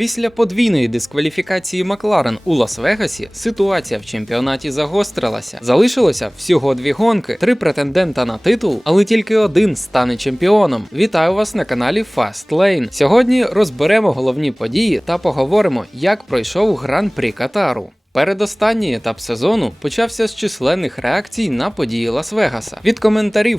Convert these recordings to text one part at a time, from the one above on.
Після подвійної дискваліфікації Макларен у Лас-Вегасі ситуація в чемпіонаті загострилася. Залишилося всього дві гонки, три претендента на титул, але тільки один стане чемпіоном. Вітаю вас на каналі Fast Lane. Сьогодні розберемо головні події та поговоримо, як пройшов гран-прі Катару. Передостанній етап сезону почався з численних реакцій на події Лас-Вегаса. Від коментарів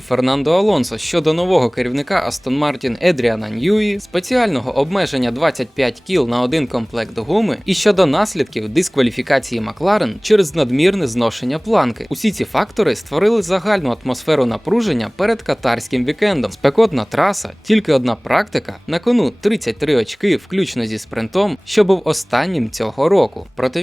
Фернандо Алонсо щодо нового керівника Астон Мартін Едріана Ньюї, спеціального обмеження 25 кіл на один комплект гуми, і щодо наслідків дискваліфікації Макларен через надмірне зношення планки. Усі ці фактори створили загальну атмосферу напруження перед катарським вікендом. Спекотна траса, тільки одна практика, на кону 33 очки, включно зі спринтом, що був останнім цього року. Проте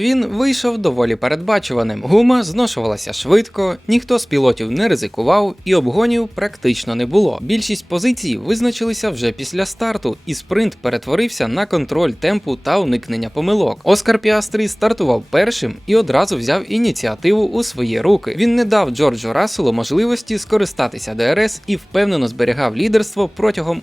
він вийшов доволі передбачуваним. Гума зношувалася швидко, ніхто з пілотів не ризикував і обгонів практично не було. Більшість позицій визначилися вже після старту, і спринт перетворився на контроль темпу та уникнення помилок. Оскар Піастрі стартував першим і одразу взяв ініціативу у свої руки. Він не дав Джорджу Расселу можливості скористатися ДРС і впевнено зберігав лідерство протягом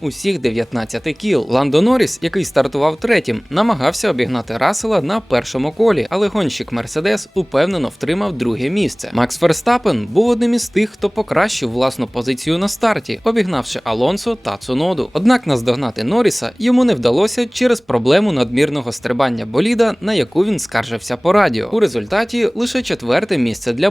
усіх 19 кіл. Ландо Норріс, який стартував третім, намагався обігнати Рассела на першому колі, але гонщик Мерседес упевнено втримав друге місце. Макс Ферстапен був одним із тих, хто покращив власну позицію на старті, обігнавши Алонсо та Цуноду. Однак наздогнати Норріса йому не вдалося через проблему надмірного стрибання боліда, на яку він скаржився по радіо. У результаті лише четверте місце для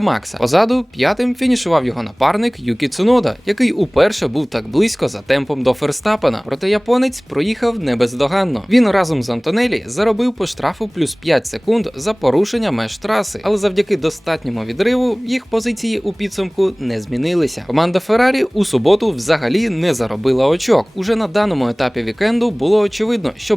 Макса. Позаду п'ятим фінішував його напарник Юкі Цунода, який уперше був так близько за темпом до Ферстапена. Проте японець проїхав не бездоганно. Він разом з Антонелі заробив по штрафу плюс 5 секунд за порушення меж траси, але завдяки достатньому відриву їх позиції у підсумку не змінилися. Команда Феррарі у суботу взагалі не заробила очок. Уже на даному етапі вікенду було очевидно, що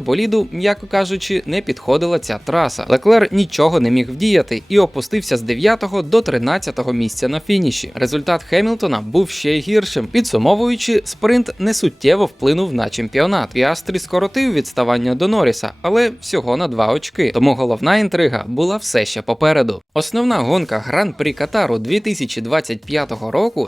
боліду, м'яко кажучи, не підходила ця траса. Леклер нічого не міг вдіяти і опустився з 9 до 13 місця на фініші. Результат Хемілтона був ще й гіршим. Підсумовуючи, спринт не суттєво вплинув на чемпіонат. Піастрі скоротив відставання до Норріса, але всього на 2 очки. Тому головна інтрига була все ще попереду. Основна гонка Гран-прі Катару 2025 року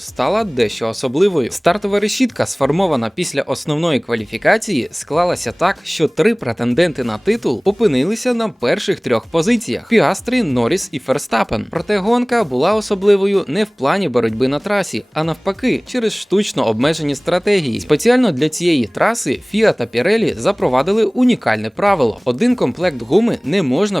стала дещо особливою. Стартова решітка, сформована після основної кваліфікації, склалася так, що три претенденти на титул опинилися на перших трьох позиціях: Піастрі, Норріс і Ферстапен. Проте гонка була особливою не в плані боротьби на трасі, а навпаки, через штучно обмежені стратегії. Спеціально для цієї траси Фіа та Пірелі запровадили унікальне правило: один комплект гуми не можна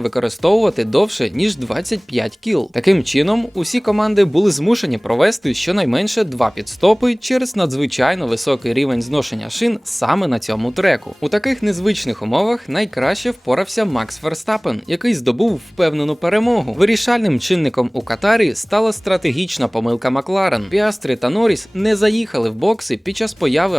використовувати довше ніж 25 кіл. Таким чином, усі команди були змушені провести щонайменше два підстопи через надзвичайно високий рівень зношення шин саме на цьому треку. У таких незвичних умовах найкраще впорався Макс Ферстапен, який здобув впевнену перемогу. Вирішальним чинником у Катарі стала стратегічна помилка Макларен. Піастрі та Норріс не заїхали в бокси під час появи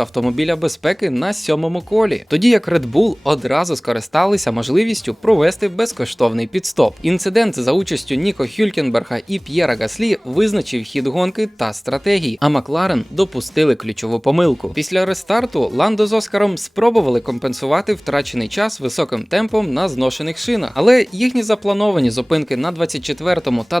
автомобіля безпеки на сьомому колі, тоді як Red Bull одразу скористалися можливістю провести безкоштовний підстоп. Інцидент за участю Ніко Хюлькенберга і П'єра Гаслі визначив хід гонки та стратегії, а Макларен допустили ключову помилку. Після рестарту Ландо з Оскаром спробували компенсувати втрачений час високим темпом на зношених шинах, але їхні заплановані зупинки на 24-му та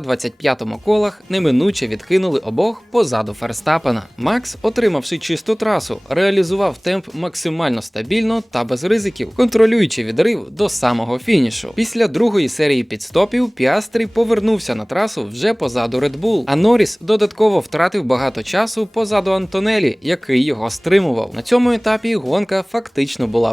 25-му колах неминуче відкинули обох позаду Ферстапена. Макс, отримавши чисту трасу, реалізував темп максимально стабільно та без ризиків, контролюючи відрив до самого фінішу. Після другої серії підстопів Піастрі повернувся на трасу вже позаду Red Bull, а Норріс додатково втратив багато часу позаду Антонелі, який його стримував. На цьому етапі гонка фактично була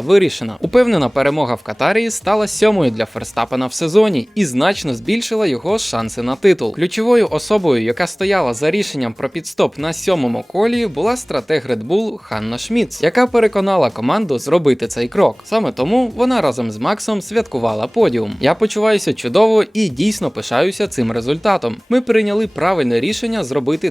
вирішена. Упевнена перемога в Катарії стала сьомою для Ферстапена в сезоні і значно збільшила його шанси на титул. Ключовою особою, яка стояла за рішенням про підстоп на сьомому колі, була стратег Red Bull Ханна Шміц, яка переконала команду зробити цей крок. Саме тому вона разом з Максом святкувала подіум. Я почуваюся чудово і дійсно пишаюся цим результатом. Ми прийняли правильне рішення зробити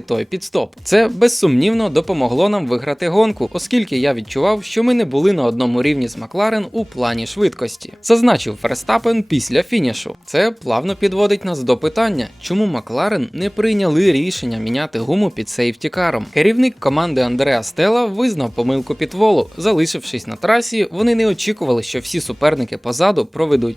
той підстоп. Це безсумнівно допомогло нам виграти гонку, оскільки я відчував, що ми не були на одному рівні з Макларен у плані швидкості. Зазначив Ферстапен після фінішу. Це плавно підводить нас до питання, чому Макларен не прийняли рішення міняти гуму під сейфтікаром. Керівник команди Андреа Стела визнав помилку підволу. Залишившись на трасі, вони не очікували, що всі суперники позаду проведуть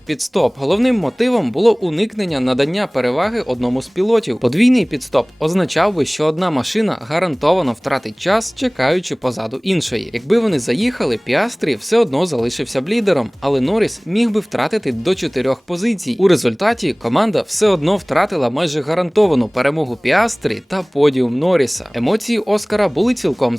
підстоп. Головним мотивом було уникнення уникнення надання переваги одному з пілотів. Подвійний підстоп означав би, що одна машина гарантовано втратить час, чекаючи позаду іншої. Якби вони заїхали, Піастрі все одно залишився б лідером, але Норріс міг би втратити до чотирьох позицій. У результаті команда все одно втратила майже гарантовану перемогу Піастрі та подіум Норріса. Емоції Оскара були цілком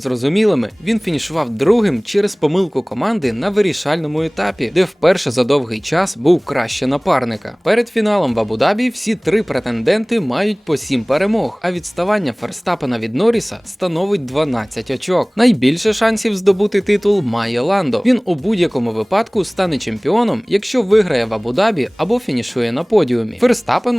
зрозумілими. Він фінішував другим через помилку команди на вирішальному етапі, де вперше за довгий час був краще напарника. Перед фіналом в Абу-Дабі всі три претенденти мають по 7 перемог, а відставання Ферстапена від Норріса становить 12 очок. Найбільше шансів здобути титул має Ландо. Він у будь-якому випадку стане чемпіоном, якщо виграє в Абу-Дабі або фінішує на подіумі. Ферстапен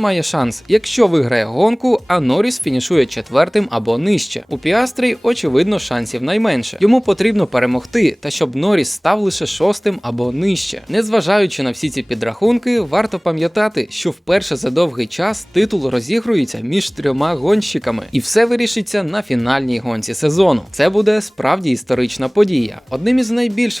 має шанс, якщо виграє гонку, а Норріс фінішує четвертим або нижче. У Піастрі, очевидно, шансів найменше. Йому потрібно перемогти, та щоб Норріс став лише шостим або нижче. Незважаючи на всі ці підрахунки, варто пам'ятати, що вперше за довгий час титул розігрується між трьома гонщиками, і все вирішиться на фінальній гонці сезону. Це буде справді історична подія. Одним із найбільш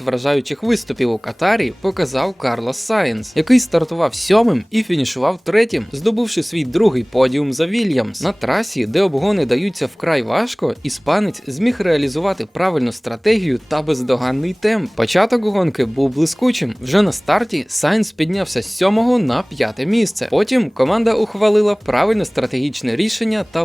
вражаючих виступів у Катарі показав Карлос Сайенс, який стартував сьомим і фінішував третім, здобувши свій другий подіум за Вільямс. На трасі, де обгони даються вкрай важко, іспанець зміг реалізувати правильну стратегію та бездоганний темп. Початок гонки був блискучим. Вже на старті Сайнс піднявся з сьомого на п'яте місце. Потім команда ухвалила правильне стратегічне рішення та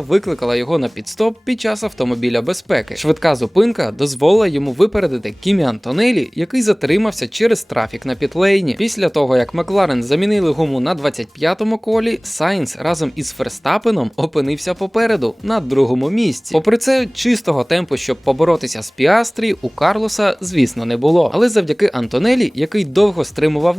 викликала його на підстоп під час автомобіля безпеки. Швидка зупинка дозволила йому випередити Кімі Антонелі, який затримався через трафік на пітлейні. Після того, як Макларен замінили гуму на 25-му колі, Сайнс разом із Ферстапеном опинився попереду на другому місці. Попри це, чистого темпу, щоб поборотися з Піастрі, у Карлоса, звісно, не було. Але завдяки Антонелі, який довго стримував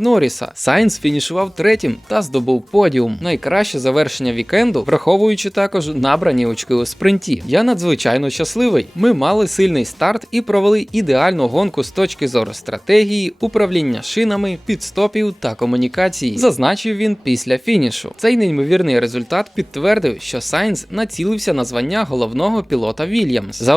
Норріса, Сайнс фінішував третім та здобув подіум. Найкраще завершення вікенду, враховуючи також набрані очки у спринті. Я надзвичайно щасливий. Ми мали сильний старт і провели ідеальну гонку з точки зору стратегії, управління шинами, підстопів та комунікації. Зазначив він після фінішу. Цей неймовірний результат підтвердив, що Сайнс націлився на звання головного пілота Вільямс. За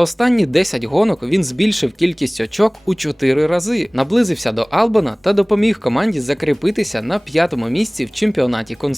останні 10 гонок він збільшив кількість очок у 4 рази, наблизився до Албана та допоміг команді закріпитися на п'ятому місці в чемпіонаті конструкторів.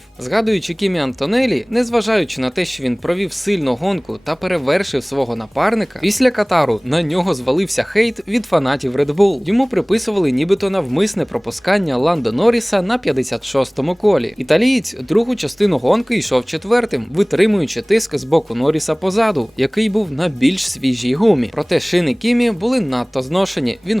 Згадуючи Кімі Антонелі, незважаючи на те, що він провів сильну гонку та перевершив свого напарника, після Катару на нього звалився хейт від фанатів Red Bull. Йому приписували нібито навмисне пропускання Ландо Норріса на 56-му колі. Італієць другу частину гонки йшов четвертим, витримуючи тиск з боку Норріса позаду, який був на більш свіжій гумі. Проте шини Кімі були надто зношені. Він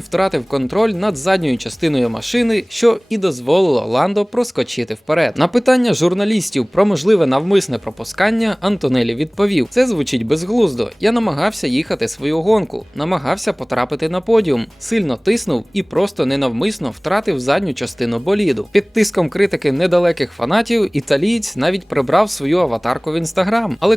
втратив контроль над задньою частиною машини, що і дозволило Ландо проскочити вперед. На питання журналістів про можливе навмисне пропускання Антонелі відповів: це звучить безглуздо. Я намагався їхати свою гонку, намагався потрапити на подіум, сильно тиснув і просто ненавмисно втратив задню частину боліду. Під тиском критики недалеких фанатів італієць навіть прибрав свою аватарку в інстаграм, але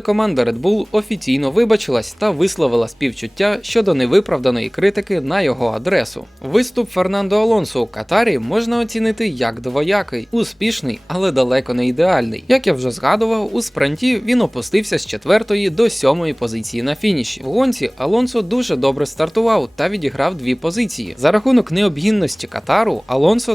команда Red Bull офіційно вибачилась та висловила співчуття щодо невиправданої критики на його адресу. Виступ Фернандо Алонсо у Катарі можна оцінити як двоякий, успішний, але далеко не ідеальний. Як я вже згадував, у спринті він опустився з четвертої до сьомої позиції на фініші. В гонці Алонсо дуже добре стартував та відіграв дві позиції. За рахунок необгінності Катару, Алонсо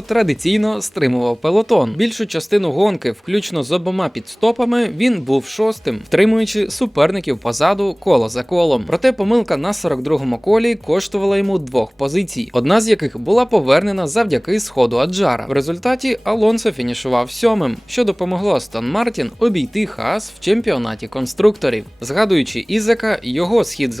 традиційно стримував пелотон. Більшу частину гонки, включно з обома підстопами, він був шостим, втримуючи суперників позаду коло за колом. Проте помилка на 42-му колі коштувала йому двох позицій, одна з яких була повернена завдяки сходу Аджара. В результаті Алонсо фінішував сьомим, що допомогло Астон Мартін обійти Хаас в чемпіонаті конструкторів. Згадуючи Ізека, його схід з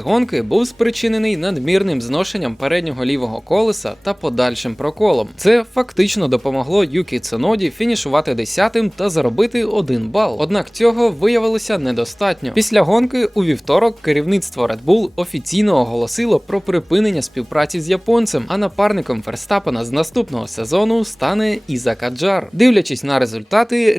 гонки був спричинений надмірним зношенням переднього лівого колеса та подальшим проколом. Це фактично допомогло Юкі Ценоді фінішувати десятим та заробити один бал. Однак цього виявилося недостатньо. Після гонки у вівторок керівництво Red Bull офіційно оголосило про припинення співпраці з японцем, а напарником Ферстапена з наступного сезону стане Ізак Аджар. Дивлячись на результати,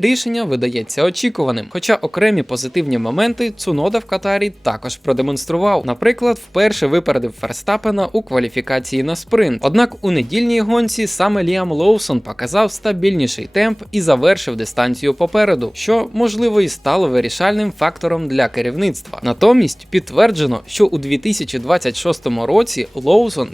рішення видається очікуваним. Хоча окремі позитивні моменти Цунода в Катарі також продемонстрував. Наприклад, вперше випередив Ферстапена у кваліфікації на спринт. Однак у недільній гонці саме Ліам Лоусон показав стабільніший темп і завершив дистанцію попереду, що можливо і стало вирішальним фактором для керівництва. Натомість підтверджено, що у 2026 році Лоусон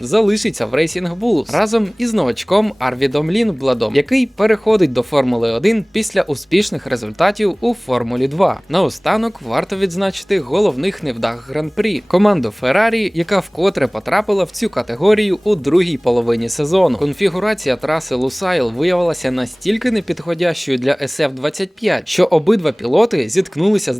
залишиться в Racing Bulls разом із новачком Арвідом Лінбладом, який переходить до Формули 1 Мартін після успішних результатів у Формулі 2. Наостанок варто відзначити головних невдах гран-прі команду Феррарі, яка вкотре потрапила в цю категорію у другій половині сезону. Конфігурація траси Лусайл виявилася настільки непідходящою для SF-25, що обидва пілоти зіткнулися з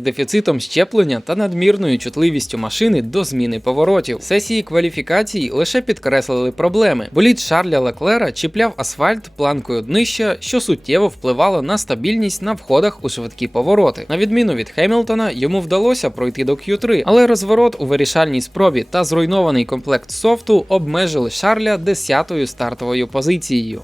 дефіцитом щеплення та надмірною чутливістю машини до зміни поворотів. Сесії кваліфікації лише підкреслили проблеми. Болід Шарля Леклера чіпляв асфальт планкою днища, що суттєво впливало на стабільність на входах у швидкі повороти. На відміну від Хемілтона, йому вдалося пройти до Q3, але розворот у вирішальній спробі та зруйнований комплект софту обмежили Шарля 10-ю стартовою позицією.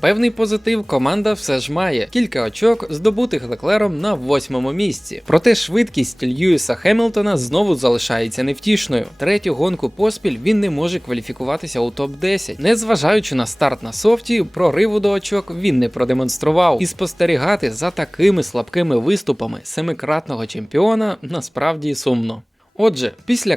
Певний позитив команда все ж має кілька очок, здобутих Леклером на восьмому місці. Проте швидкість Льюіса Хемілтона знову залишається невтішною. Третю гонку поспіль він не може кваліфікуватися у топ 10 Незважаючи на старт на софті, прориву до очок він не продемонстрував. І спостерігати за такими слабкими виступами семикратного чемпіона насправді сумно. Отже, після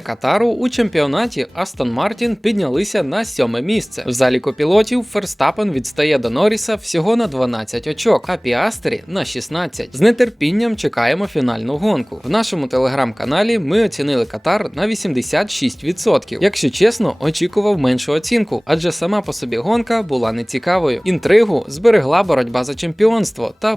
Катару у чемпіонаті Астон Мартін піднялися на сьоме місце. В заліку пілотів Ферстапен відстає до Норріса всього на 12 очок, а Піастрі на 16. З нетерпінням чекаємо фінальну гонку. В нашому телеграм-каналі ми оцінили Катар на 86%. Якщо чесно, очікував меншу оцінку, адже сама по собі гонка була нецікавою. Інтригу зберегла боротьба за чемпіонство та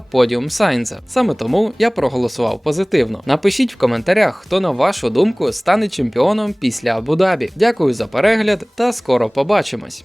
подіум Сайнза. Саме тому я проголосував позитивно. Напишіть в коментарях, хто на вашу думку стане чемпіоном після Абу-Дабі. Дякую за перегляд та скоро побачимось.